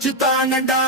பிடிச்சு தாங்கண்டா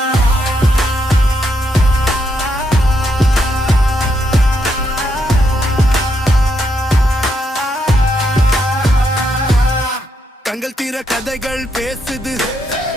தங்கள் தீர கதைகள் பேசுது.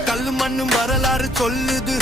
கல்லு மண்ணும் வரலாறு சொல்லுது.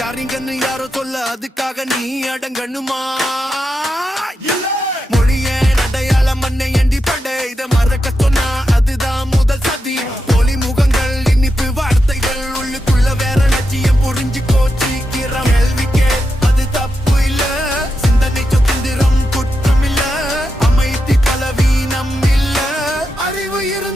யாரிங்கன்னு யாரோ சொல்ல அதுக்காக நீ அடங்கணுமா?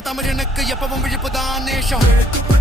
உழைக்க தமிழனுக்கு எப்பவும் விழிப்பு தான் நேஷம்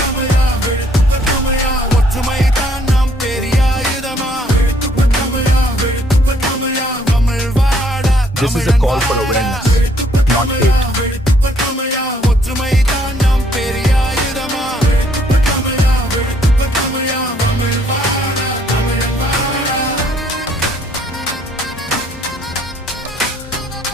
தமிழா தமிழா. ஒற்றுமை தான் நாம் பெரியா இதமா This is a call for awareness, not hate.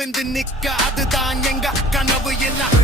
நிமிந்து நிக்க அதுதான் எங்க கனவு எல்லாம்.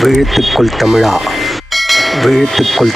விழுத்துக்கொள் தமிழா. விழுத்துக்கொள்